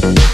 Thank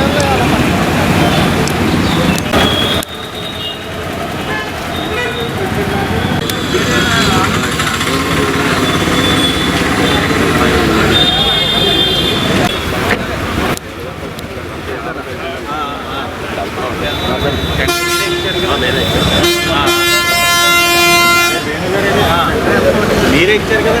మీరే ఇచ్చారు కదా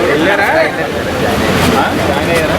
వెళ్ళారా జాయిన్ అయ్యారా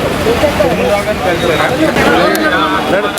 కలిసారా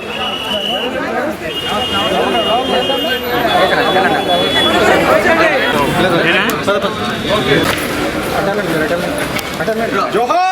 Johar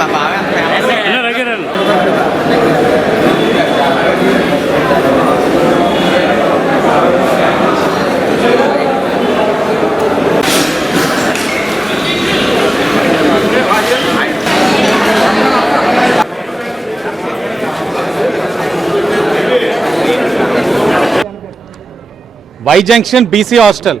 Y junction BC hostel.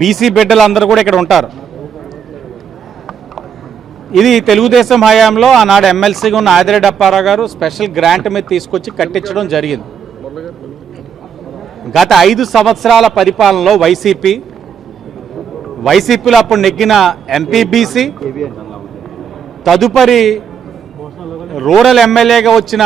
BC బిడ్డలు అందరూ కూడా ఇక్కడ ఉంటారు. ఇది తెలుగుదేశం హయాంలో ఆనాడు ఎమ్మెల్సీగా ఉన్న ఆదిరెడ్డి అప్పారావు గారు స్పెషల్ గ్రాంట్ మీద తీసుకొచ్చి కట్టించడం జరిగింది. గత ఐదు సంవత్సరాల పరిపాలనలో వైసీపీ వైసీపీలో అప్పుడు నెగ్గిన ఎంపీబీసీ తదుపరి రూరల్ ఎమ్మెల్యేగా వచ్చిన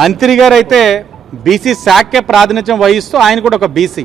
మంత్రి గారు అయితే బీసీ శాఖకే ప్రాతినిధ్యం వహిస్తూ ఆయన కూడా ఒక బీసీ.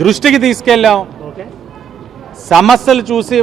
దృష్టికి తీసుకెళ్ళాం. సమస్యలు చూసి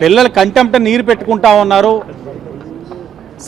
పిల్లలు కంటెంప్ట్ నీరు పెట్టుకుంటా ఉన్నారు.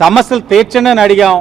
సమస్యలు తీర్చండి అని అడిగాం.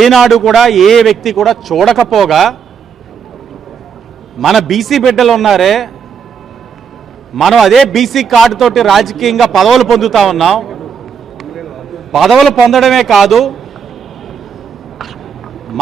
ఏనాడు కూడా ఏ వ్యక్తి కూడా చూడకపోగా మన బీసీ బిడ్డలు ఉన్నారే మనం అదే బీసీ కార్డు తోటి రాజకీయంగా పదవులు పొందుతా ఉన్నాం. పదవులు పొందడమే కాదు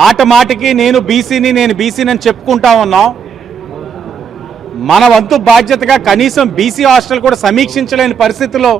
మాట మాటికి నేను బీసీని నేను బీసీని అని చెప్పుకుంటా ఉన్నాం. మన వంతు బాధ్యతగా కనీసం బీసీ హాస్టల్ కూడా సమీక్షించలేని పరిస్థితిలో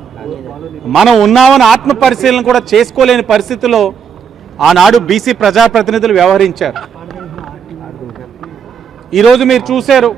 మనం ఉన్నామని ఆత్మ పరిశీలన కూడా చేసుకోలేని పరిస్థితిలో ఆనాడు బీసీ ప్రజాప్రతినిధులు వ్యవహరించారు. ఈరోజు మీరు చూశారు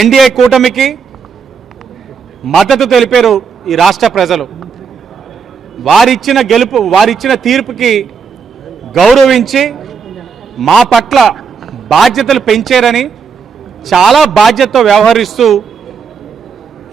ఎన్డీఏ కూటమికి మద్దతు తెలిపారు ఈ రాష్ట్ర ప్రజలు. వారిచ్చిన గెలుపు వారిచ్చిన తీర్పుకి గౌరవించి మా పట్ల బాధ్యతలు పెంచారని చాలా బాధ్యతతో వ్యవహరిస్తూ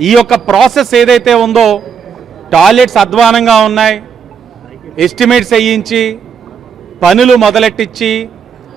ఈ యొక్క ప్రాసెస్ ఏదైతే ఉందో టాయిలెట్స్ అధ్వానంగా ఉన్నాయి. ఎస్టిమేట్స్ వేయించి పనులు మొదలెట్టించి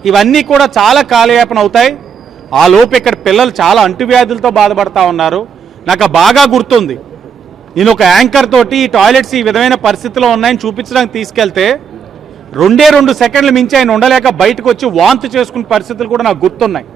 ఇవన్నీ కూడా చాలా కాలయాపన అవుతాయి. ఆ లోపు ఇక్కడ పిల్లలు చాలా అంటువ్యాధులతో బాధపడతా ఉన్నారు. నాకు బాగా గుర్తుంది. నేను ఒక యాంకర్ తోటి ఈ టాయిలెట్స్ ఈ విధమైన పరిస్థితిలో ఉన్నాయని చూపించడానికి తీసుకెళ్తే రెండే రెండు సెకండ్లు మించి ఆయన ఉండలేక బయటకు వచ్చి వాంతి చేసుకునే పరిస్థితులు కూడా నాకు గుర్తున్నాయి.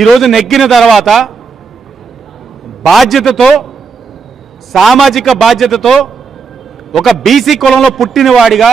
ఈరోజు నెగ్గిన తర్వాత బాధ్యతతో సామాజిక బాధ్యతతో ఒక బీసీ కులంలో పుట్టినవాడిగా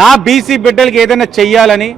నా బీసీ బిడ్డలకి ఏదైనా చెయ్యాలని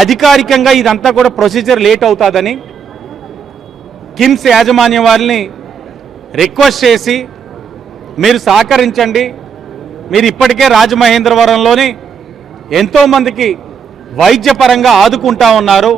అధికారికంగా ఇదంతా కూడా ప్రొసీజర్ లేట్ అవుతుందని కిమ్స్ యాజమాన్యం వారిని రిక్వెస్ట్ చేసి మీరు సహకరించండి. మీరు ఇప్పటికే రాజమహేంద్రవరంలోని ఎంతోమందికి వైద్యపరంగా ఆదుకుంటా ఉన్నారు.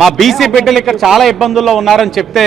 మా బీసీ బిడ్డలు ఇక్కడ చాలా ఇబ్బందుల్లో ఉన్నారని చెప్తే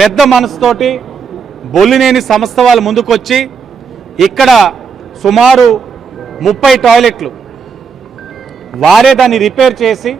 పెద్ద మనసుతోటి బొల్లినేని సంస్థ వాళ్ళు ముందుకొచ్చి ఇక్కడ సుమారు ముప్పై టాయిలెట్లు వారే దాన్ని రిపేర్ చేసి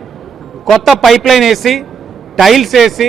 కొత్త పైప్ లైన్ వేసి టైల్స్ వేసి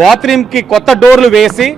బాత్రూమ్కి కొత్త డోర్లు వేసి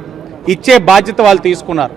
ఇచ్చే బాధ్యత వాళ్ళు తీసుకున్నారు.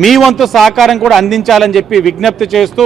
మీ వంతు సహకారం కూడా అందించాలని చెప్పి విజ్ఞప్తి చేస్తూ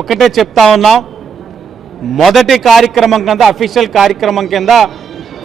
ఒకటే చెప్తా ఉన్నాం. మొదటి కార్యక్రమం కింద అఫీషియల్ కార్యక్రమం కింద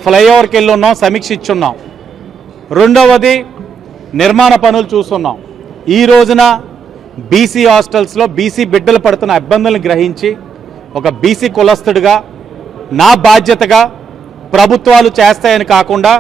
ఫ్లైఓవర్కి వెళ్ళి ఉన్నాం సమీక్ష ఇచ్చున్నాం. రెండవది నిర్మాణ పనులు చూస్తున్నాం. ఈ రోజున బీసీ హాస్టల్స్లో బీసీ బిడ్డలు పడుతున్న ఇబ్బందులను గ్రహించి ఒక బీసీ కులస్తుడిగా నా బాధ్యతగా ప్రభుత్వాలు చేస్తాయని కాకుండా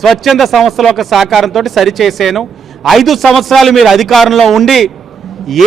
స్వచ్ఛంద సంస్థల యొక్క సహకారంతో సరిచేసాను. ఐదు సంవత్సరాలు మీరు అధికారంలో ఉండి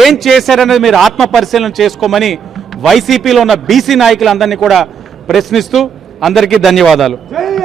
ఏం చేశారనేది మీరు ఆత్మ పరిశీలన చేసుకోమని వైసీపీలో ఉన్న బీసీ నాయకులందరినీ కూడా ప్రశ్నిస్తూ అందరికీ ధన్యవాదాలు.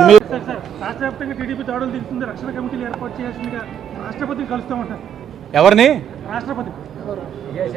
మీ- ఎవరిని?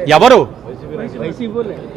ఎవరు?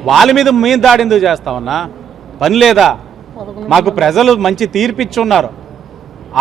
వాళ్ళ మీద మేము దాడి ఎందుకు చేస్తామన్నా పని లేదా? మాకు ప్రజలు మంచి తీర్పు ఇచ్చున్నారు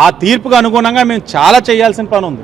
ఆ తీర్పుకు అనుగుణంగా మేము చాలా చేయాల్సిన పని ఉంది.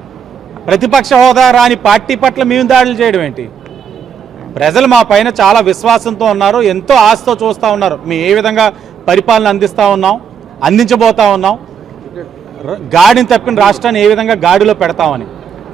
ప్రతిపక్ష హోదా రాని పార్టీ పట్ల మేము దాడులు చేయడం ఏంటి? ప్రజలు మా పైన చాలా విశ్వాసంతో ఉన్నారు ఎంతో ఆశతో చూస్తూ ఉన్నారు. మేము ఏ విధంగా పరిపాలన అందిస్తూ ఉన్నాం అందించబోతా ఉన్నాం గాడిని తప్పిన రాష్ట్రాన్ని ఏ విధంగా గాడిలో పెడతామని.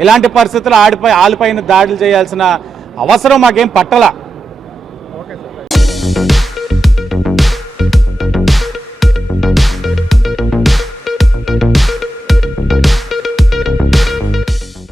ఇలాంటి పరిస్థితులు ఆడిపై ఆలిపైన దాడులు చేయాల్సిన అవసరం మాకేం పట్టల.